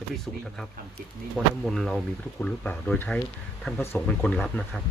จะพิสูจน์นะครับทำจิตนิ่งว่าน้ำมนต์เรามีพุทธคุณหรือเปล่า โดยใช้ท่านพระสงฆ์เป็นคนรับนะครับ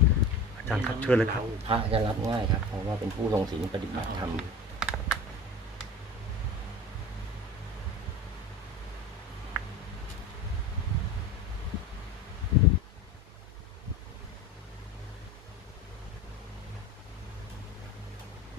อาจารย์ครับเชิญเลยครับพระจะรับง่ายครับ เพราะว่าเป็นผู้ทรงศีลปฏิบัติธรรม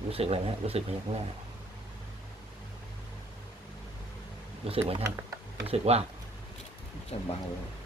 รู้สึกอะไรไหมรู้สึกพยักหน้ารู้สึกไหมท่านรู้สึกว่า จะเบา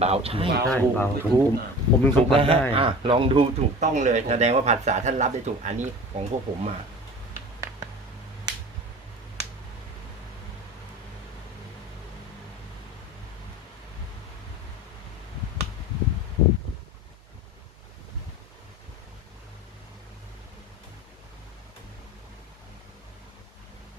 เบาใช่ใช่ถูกเบาถูก ผมถึงสัถูมกไหมผัสฮะได้ อะลองดูถูกต้องเลยแสดงว่าภาษาท่านรับได้ถูกอันนี้ของพวกผมอะ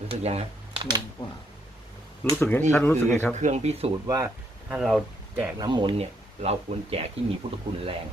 รู้สึกยังไงลงกว่า รู้สึกไงท่านรู้สึกไงครับ เครื่องพิสูจน์ว่า ถ้าเราแจกน้ำมนต์เนี่ย เราควรแจกที่มีพุทธคุณแรง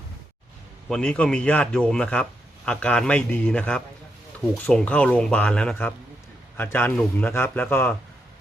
วันนี้ก็มีญาติโยมนะครับ อาการไม่ดีนะครับ ถูกส่งเข้าโรงพยาบาลแล้วนะครับ อาจารย์หนุ่มนะครับ แล้วก็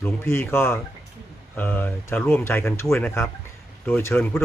หลวงพี่ก็เอ่อจะร่วมใจกันช่วยนะครับ โดยเชิญพุทธ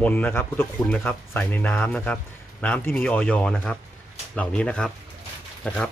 มนต์นะครับ พุทธคุณนะครับ ใส่ในน้ำนะครับ น้ำที่มีออยนะครับ เหล่านี้นะครับนะครับ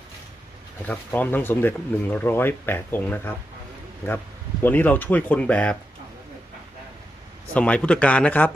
นะครับ พร้อมทั้งสมเด็จ 108 องค์นะครับนะครับ วันนี้เราช่วยคนแบบ สมัยพุทธกาลนะครับ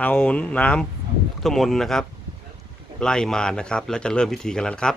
เอาน้ำพุทธมนต์นะครับ ไล่มานะครับ แล้วจะเริ่มพิธีกันแล้วครับ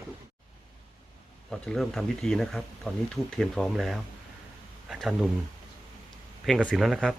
เราจะเริ่มทำพิธีนะครับ ตอนนี้ทูบเทียนพร้อมแล้ว อาจารย์หนุ่มเพ่งกสินแล้วนะครับ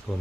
ส่วน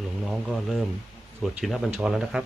หลวงน้องก็เริ่มสวดชินบัญชรแล้วนะครับ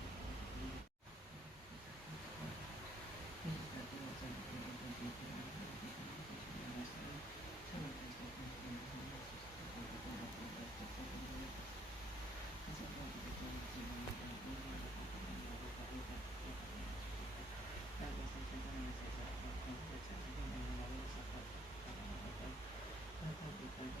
Thank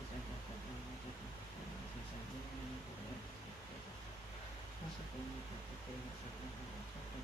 you.